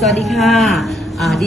สวัสดีค่ะ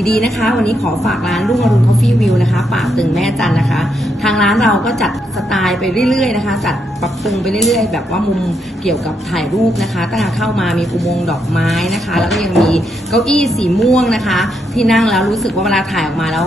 ดีๆนะคะ วันนี้ขอฝากร้านรุ่งอรุณคอฟฟี่วิวนะคะปากตึงแม่จันนะคะ ทางร้านเราก็จัดสไตล์ไปเรื่อยๆนะคะ จัดปรับปรุงไปเรื่อยๆ แบบว่ามุมเกี่ยวกับถ่ายรูปนะคะตั้งแต่เข้ามามีอุโมงค์ดอกไม้นะคะ แล้วก็ยังมีเก้าอี้สีม่วงนะคะ ที่นั่งแล้วรู้สึกว่าเวลาถ่ายออกมาแล้ว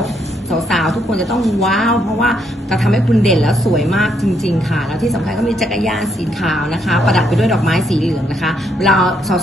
สาวๆทุกคนจะต้องว้าว เพราะว่าจะทำให้คุณเด่นแล้วสวยมากจริง ๆ ค่ะ แล้วที่สำคัญก็มีจักรยานสีขาวนะคะ ประดับไปด้วยดอกไม้สีเหลืองนะคะเวลา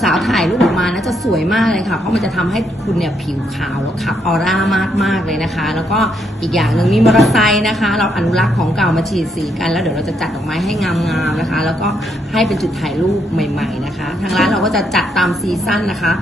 สาวๆถ่ายรูปออกมานะจะสวยมากเลยค่ะ เพราะมันจะทำให้คุณเนี่ยผิวขาวแล้วขับออร่ามากๆเลยนะคะ แล้วก็อีกอย่างหนึ่งมีมอเตอร์ไซค์นะคะ เราอนุรักษ์ของเก่ามาฉีดสีกัน แล้วเดี๋ยวเราจะจัดดอกไม้ให้งามๆนะคะ แล้วก็ให้เป็นจุดถ่ายรูปใหม่ ๆนะคะ ทางร้านเราก็จะจัดตามซีซั่นนะคะ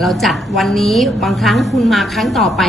เราจัดวันนี้บางครั้งคุณมาครั้งต่อไป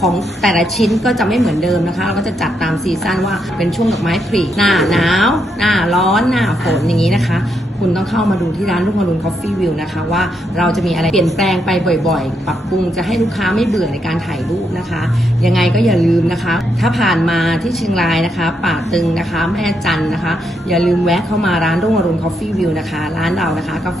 ของแต่ละชิ้นก็จะไม่เหมือนเดิมนะคะ เราก็จะจัดตามซีซั่นว่าเป็นช่วงดอกไม้ผลิหน้าหนาว หน้าร้อนหน้าฝนอย่างนี้นะคะคุณต้องเข้ามาดูที่ร้านลูกมรุนคอฟฟี่วิวนะคะว่าเราจะมีอะไรเปลี่ยนแปลงไปบ่อยๆ ปรับปรุงจะให้ลูกค้าไม่เบื่อในการถ่ายรูปนะคะ ยังไงก็อย่าลืมนะคะ ถ้าผ่านมาที่เชียงรายนะคะ ป่าตึงนะคะ แม่จันนะคะ อย่าลืมแวะเข้ามาร้านรุ่งอรุณคอฟฟี่วิวนะคะ ร้านเรานะคะ กาแ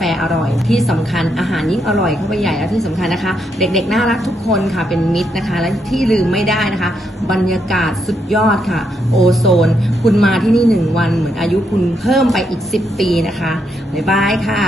ฟอร่อยที่สำคัญอาหารยิ่งอร่อยเข้าไปใหญ่แล้วที่สำคัญนะคะ เด็กๆน่ารักทุกคนค่ะเป็นมิตรนะคะ และที่ลืมไม่ได้นะคะ บรรยากาศสุดยอดค่ะ โอโซน คุณมาที่นี่หนึ่งวันเหมือนอายุคุณเพิ่มไปอีก 10 ปีนะคะบ๊ายบายค่ะ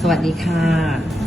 สวัสดีค่ะ